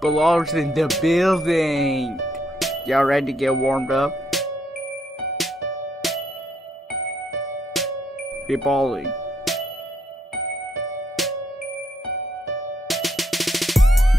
Belongs in the building. Y'all ready to get warmed up? Be balling.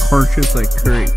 Cautious like Curry,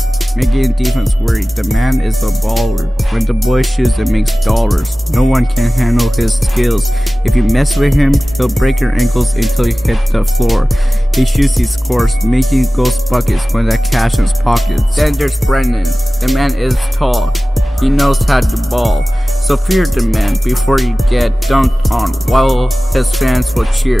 making defense worry. The man is a baller. When the boy shoots, it makes dollars. No one can handle his skills. If you mess with him, he'll break your ankles until you hit the floor. He shoots, he scores, making ghost buckets when that cash in his pockets. Then there's Brendan. The man is tall. He knows how to ball. So fear the man before you get dunked on while his fans will cheer.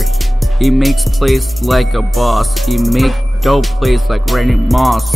He makes plays like a boss. He make dope plays like Randy Moss.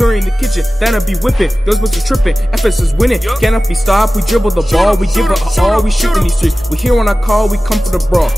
Curry in the kitchen, that'll be whipping. Ghostbusters tripping, FS is winning. Yup. Cannot be stopped. We dribble the Shoot ball, 'em, we give shoot it 'em, a shoot all. 'em, We shoot shoot in 'em. these streets. We hear when I call, we come for the brawl.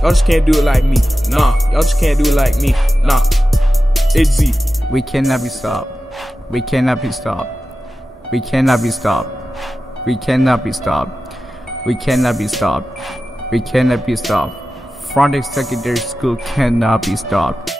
Y'all just can't do it like me. Nah, y'all just can't do it like me. Nah, it's Z. We cannot be stopped. We cannot be stopped. We cannot be stopped. We cannot be stopped. We cannot be stopped. We cannot be stopped. Frontenac Secondary School cannot be stopped.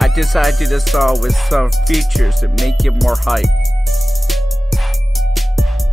I decided to song with some features to make it more hype.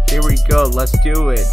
Here we go, let's do it.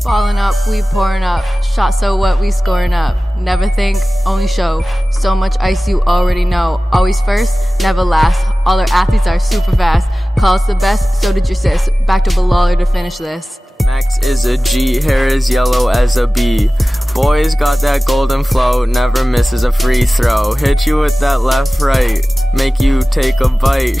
Falling up, we pouring up. Shot so what, we scoring up. Never think, only show. So much ice you already know. Always first, never last. All our athletes are super fast. Call us the best, so did your sis. Back to Bilaller to finish this. Max is a G, hair is yellow as a B. Boys got that golden flow, never misses a free throw. Hit you with that left right, make you take a bite.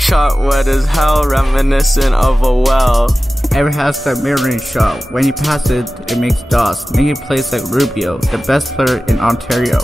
Shot wet as hell, reminiscent of a well. Ever has that mirroring shot. When you pass it, it makes dots, making plays like Rubio, the best player in Ontario.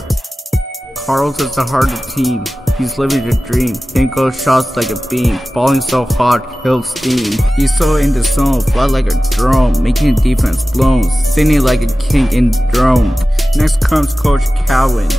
Carl's is the heart of the team. He's living the dream. Goes shots like a beam. Balling so hard, he'll steam. He's so in the zone, fly like a drone, making defense blown, singing like a king in drone. Next comes Coach Cowan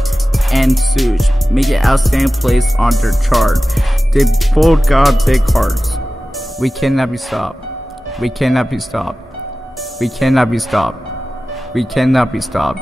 and Suge, making outstanding plays on their chart. They both got big hearts. We cannot be stopped. We cannot be stopped. We cannot be stopped. We cannot be stopped.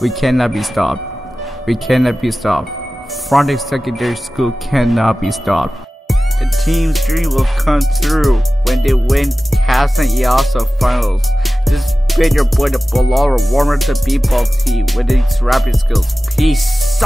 We cannot be stopped. We cannot be stopped. Frontenac Secondary School cannot be stopped. The team's dream will come through when they win Cavs and EASA finals. This your boy the Balara warmer to b-ball team with these rapping skills. Peace.